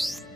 Peace.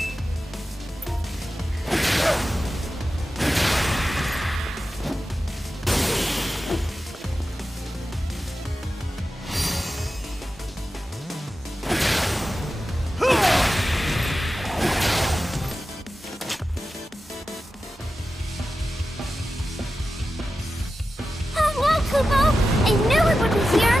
Here!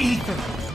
Ether.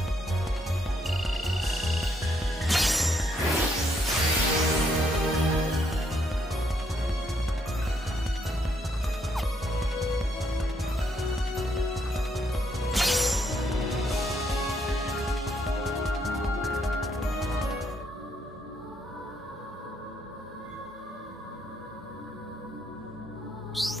Oops.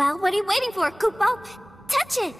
Well, what are you waiting for, Kupo? Oh, touch it!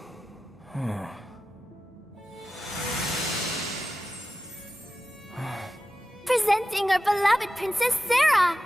Presenting our beloved Princess Sarah!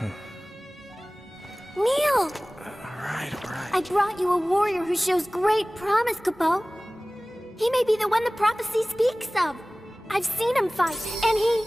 Neil! Alright, alright. I brought you a warrior who shows great promise, Kupo. Oh. He may be the one the prophecy speaks of. I've seen him fight, and he...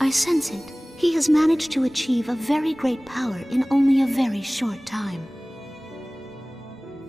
I sense it. He has managed to achieve a very great power in only a very short time.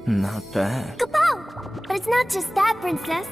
Not bad. Kupo! But it's not just that, Princess.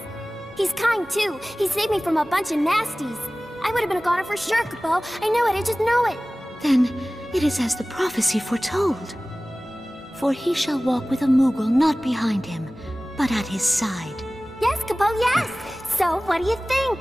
He's kind, too. He saved me from a bunch of nasties. I would have been a goner for sure, Kupo. I knew it, I just know it. Then it is as the prophecy foretold. For he shall walk with a Moogle not behind him, but at his side. Yes, Kupo, yes! So, what do you think?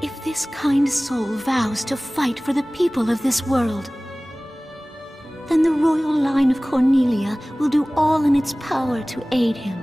If this kind soul vows to fight for the people of this world, then the royal line of Cornelia will do all in its power to aid him.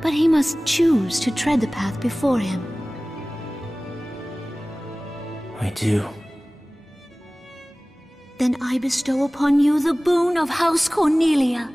But he must choose to tread the path before him. I do. Then I bestow upon you the boon of House Cornelia.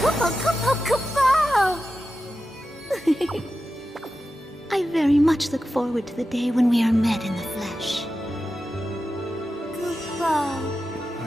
Kupo, Kupo, Kupo! I very much look forward to the day when we are met in the flesh. Kupo.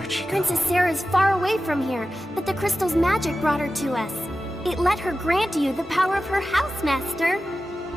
Where'd she go? Princess Sarah is far away from here, but the crystal's magic brought her to us. It let her grant you the power of her house, Master.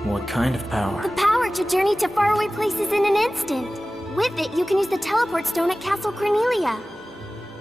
What kind of power? The power to journey to faraway places in an instant. With it, you can use the teleport stone at Castle Cornelia.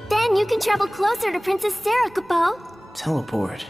Then you can travel closer to Princess Sarah, Kupo. Teleport.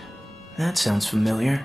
That sounds familiar.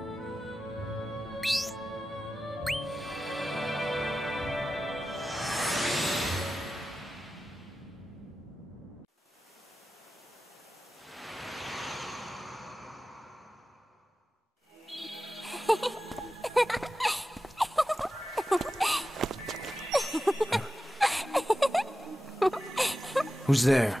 Who's there?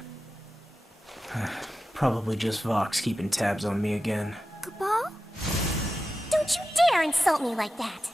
Probably just Vox keeping tabs on me again. Kupo? Don't you dare insult me like that!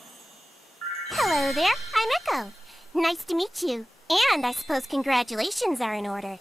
Hello there, I'm Echo. Nice to meet you. And I suppose congratulations are in order.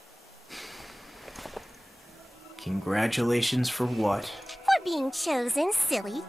Congratulations for what? For being chosen, silly.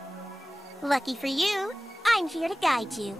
Lucky for you, I'm here to guide you.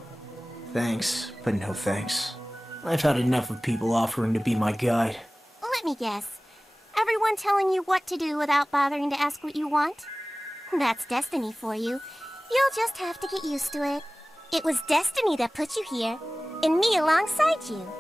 Thanks, but no thanks. I've had enough of people offering to be my guide. Me guess. Everyone telling you what to do without bothering to ask what you want? That's destiny for you. You'll just have to get used to it. It was destiny that put you here, and me alongside you.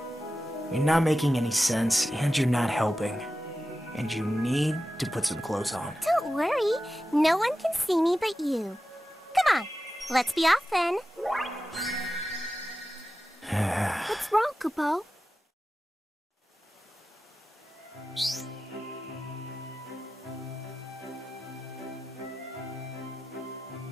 You're not making any sense, and you're not helping. And you need to put some clothes on. Don't worry, no one can see me but you. Come on, let's be off then. What's wrong, Kupo? What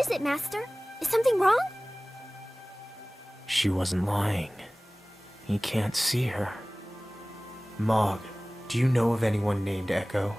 is it, Master? Is something wrong? She wasn't lying. You can't see her. Mog, do you know of anyone named Echo?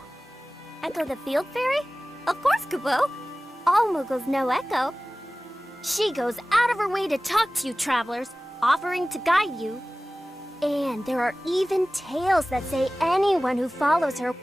Echo the Field Fairy? Of course, Kupo. All Moogles know Echo. She goes out of her way to talk to you, travelers, offering to guide you. And there are even tales that say anyone who follows her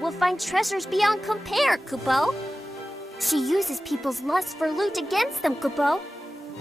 will find treasures beyond compare, Kupo. She uses people's lust for loot against them, Kupo.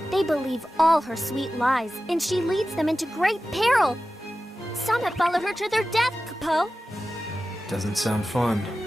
They believe all her sweet lies, and she leads them into great peril. Some have followed her to their death, Kupo. Doesn't sound fun.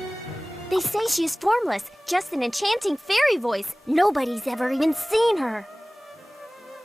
They say she is formless, just an enchanting fairy voice. Nobody's ever even seen her.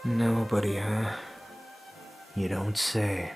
Nobody, huh? You don't say.